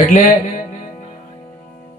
એટલે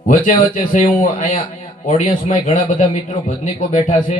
વચ્ચે વચ્ચે સહી હું અહીંયા ઓડિયન્સમાં ઘણા બધા મિત્રો ભજનીકો બેઠા છે.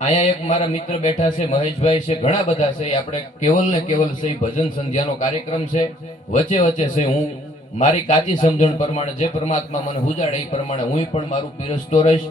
અહીંયા એક મારા મિત્ર બેઠા છે, મહેશભાઈ છે, ઘણા બધા છે. આપણે કેવલ ને કેવલ છે ભજન સંધ્યાનો કાર્યક્રમ છે. વચ્ચે વચ્ચે છે હું મારી કાચી સમજણ પ્રમાણે, જે પરમાત્મા મને હુજાડે એ પ્રમાણે હું પણ મારું પીરસતો રહીશ.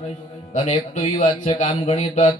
અને એક તો એ વાત છે કે આમ ગણીએ તો આ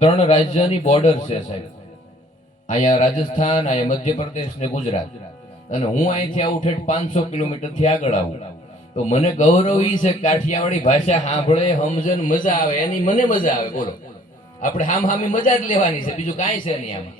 ત્રણ રાજ્યની બોર્ડર છે સાહેબ. અહીંયા રાજસ્થાન, અહીંયા મધ્યપ્રદેશ ને ગુજરાત. અને હું અહીંથી આવું ઠેઠ પાંચસો કિલોમીટરથી આગળ આવું. તો મને ગૌરવ ઈ છે કાઠિયાવાડી ભાષા સાંભળે સમજણ મજા આવે. એની મને મજા આવે, બોલો. આપણે હામ હામી મજા જ લેવાની છે, બીજું કાંઈ છે નહીં આમાં.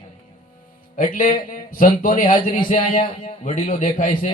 એટલે સંતોની હાજરી છે અહીંયા, વડીલો દેખાય છે.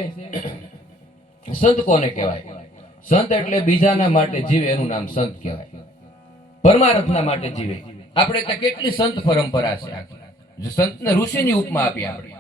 સંત કોને કહેવાય? સંત એટલે બીજાના માટે જીવે, એનું નામ સંત કહેવાય. પરમારથના માટે જીવે. આપણે ત્યાં કેટલી સંત પરંપરા છે આખી. સંતને ઋષિની ઉપમા આપી આપણે.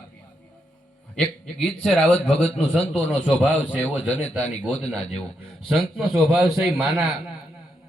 એક ગીત છે, રાવત ભગતનું સંતોનો સ્વભાવ છે, એવો જનેતાની ગોદના જેવો. સંતનો સ્વભાવ છે માના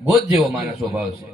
ગોદ જેવો માના સ્વભાવ છે.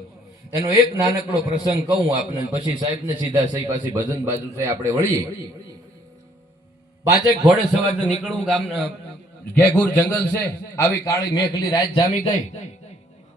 એનો એક નાનકડો પ્રસંગ કહું આપને પછી સાહેબને સીધા સહી પાસે ભજન બાજુ છે, આપણે વળીએ. પાંચેક ઘોડે સવારે નીકળવું ગામ ઘેઘુર જંગલ છે, આવી કાળી મેઘલી રાત જામી ગઈ.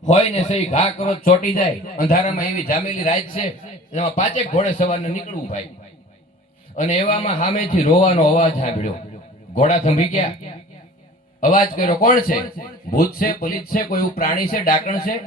હોય ને સહી ઘા કરો, ચોટી જાય. અંધારામાં એવી જામેલી રાત છે એમાં પાંચેક ઘોડે સવારને નીકળવું ભાઈ. અને એવામાં સામેથી રોવાનો અવાજ સાંભળ્યો. ઘોડા થંભી ગયા. અવાજ કર્યો, કોણ છે? ભૂત છે, પલિત છે, કોઈ એવું પ્રાણી છે, ડાકણ છે?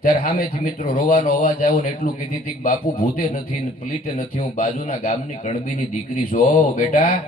ત્યારે સામેથી મિત્રો રોવાનો અવાજ આવ્યો ને એટલું કીધી હતી બાપુ, ભૂતે નથી ને પલિતે નથી, હું બાજુના ગામની કણબીની દીકરી છું. બેટા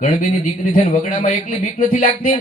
કણબીની દીકરી થઈને વગડામાં એકલી બીક નથી લાગતી?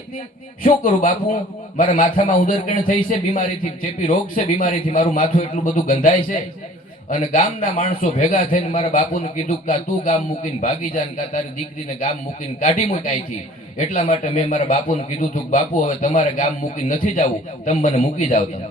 શું કરું બાપુ? મારા માથામાં ઉદરકણ થઈ છે, બીમારીથી ચેપી રોગ છે, બીમારીથી મારું માથું એટલું બધું ગંધાય છે. અને ગામના માણસો ભેગા થઈને મારા બાપુને કીધું કે તું ગામ મૂકીને ભાગી જા ને તારી દીકરીને ગામ મૂકીને કાઢી મૂક અહીંથી એટલા માટે મેં મારા બાપુને કીધું હતું કે બાપુ, હવે તમારે ગામ મૂકી નથી જવું. તમે મને મૂકી જાવ તમે.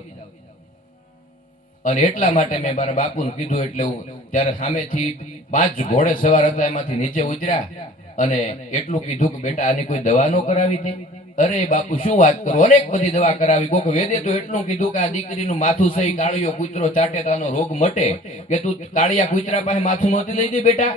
અને એટલા માટે મેં મારા બાપુને કીધું એટલે હું ત્યારે સામેથી પાંચ ઘોડે સવાર હતા એમાંથી નીચે ઉતર્યા અને એટલું કીધું કે બેટા આની કોઈ દવા ન કરાવી હતી અરે બાપુ, શું વાત કરું? અનેક બધી દવા કરાવી. કોક વેદે તો એટલું કીધું કે આ દીકરીનું માથું સહી કાળિયો કૂતરો ચાટે તો રોગ મટે કે તું કાળિયા કૂતરા પાસે માથું નહોતી લઈ દે બેટા?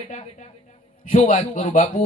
શું વાત કરું બાપુ?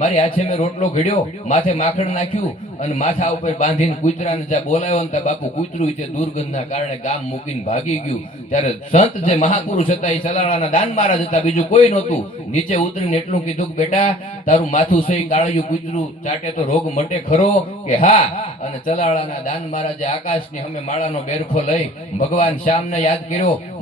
મારી હાથે મેં રોટલો ઘડ્યો, માથે માખણ નાખ્યું અને માથા ઉપર બાંધીને કૂતરાને ત્યાં બોલાવ્યો ને બાપુ કૂતરું તે દુર્ગંધના કારણે ગામ મૂકીને ભાગી ગયું. ત્યારે સંત જે મહાપુરુષ હતા એ સલાડાના દાન મહારાજ હતા, બીજું કોઈ નહોતું. નીચે ઉતરીને એટલું કીધું કે બેટા, તારું માથું સહી કાળિયું કૂતરું, ચાટે તો રોગ મટે ખરો કે હા અને ચલાળાના દાન મહારાજે આકાશની અમે માળાનો બેરખો લઈ ભગવાન શ્યામને યાદ કર્યો,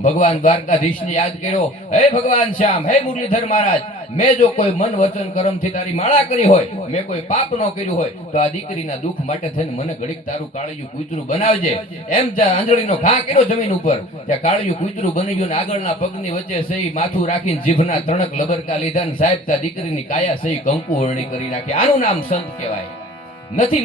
ભગવાન દ્વારકાધીશને યાદ કર્યો, હે ભગવાન શ્યામ, હે મુરલીધર મહારાજ, મેં જો કોઈ મન વચન કર્મથી તારી માળા કરી હોય, મેં કોઈ પાપ ન કર્યું હોય, તો આ દીકરીના દુઃખ માટે થઈને મને ઘડીક તારું કાળિયું કૂતરું બનાવજે. એમ જ્યાં આંજળીનો ઘા કર્યો જમીન ઉપર, ત્યાં કાળિયું કૂતરું બની ગયું ને આગળના પગની વચ્ચે સહી માથું રાખીને જીભના ત્રણક લબરકા લીધા ને સાહેબ દીકરીની કાયા સહી કંકુ વરણી કરી નાખી. આનું નામ સંત કહેવાય. નથી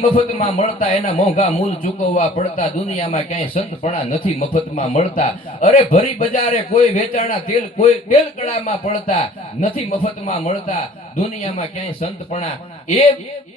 મફતમાં મળતા, એના મોંઘા મૂલ ચૂકવવા પડતા, દુનિયામાં ક્યાંય સંતપણા નથી મફતમાં મળતા. અરે ભરી બજારે કોઈ વેચાણા તેલ, કોઈ તેલ કડામાં પડતા નથી મફતમાં મળતા. દુનિયામાં ક્યાંય સંતપણા. એ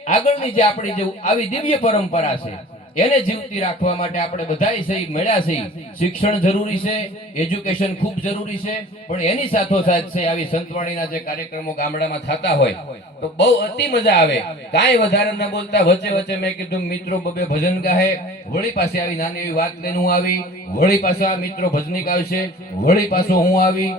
આગળની જે આપણી જે આવી દિવ્ય પરંપરા છે એને જીવતી રાખવા માટે આપણે બધાય સહી મળ્યા છે શિક્ષણ જરૂરી છે, એજ્યુકેશન ખૂબ જરૂરી છે, પણ એની સાથોસાથ છે, આવી સંતવાણીના જે કાર્યક્રમો ગામડામાં થતા હોય, તો બહુ અતિ મજા આવે. કાંઈ વધારે ન બોલતા વચ્ચે વચ્ચે મેં કીધું, મિત્રો, બબે ભજન ગાહે. હોળી પાસે આવી નાની એવી વાત લઈને હું આવી. હોળી પાસે આ મિત્રો ભજનિક આવશે. હોળી પાછો હું આવી.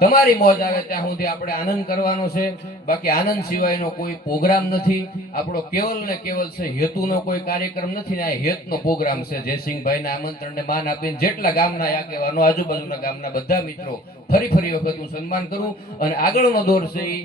તમારી મોજ આવે ત્યાં સુધી આપણે આનંદ કરવાનો છે. બાકી આનંદ સિવાયનો કોઈ પ્રોગ્રામ નથી. આપણો કેવલ ને કેવલ છે, હેતુનો કોઈ કાર્યક્રમ નથી ને આ હેતનો પ્રોગ્રામ છે, જયસિંહભાઈના આમંત્રણને માન આપીને જેટલા ગામના આગેવાનો, આજુબાજુના ગામના બધા મિત્રો ફરી ફરી વખત હું સન્માન કરું અને આગળનો દોર છે ઈ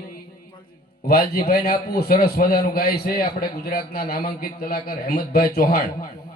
વાલજીભાઈને આપવું સરસ મજાનું ગાય છે, આપણે ગુજરાતના નામાંકિત કલાકાર હેમંતભાઈ ચૌહાણ.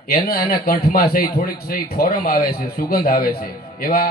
એના આના કંઠમાં સહી થોડીક સહી ફોરમ આવે છે, સુગંધ આવે છે, એવા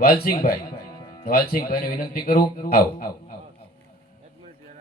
વાલસિંહભાઈ. વાલસિંહભાઈને વિનંતી કરું, આવો.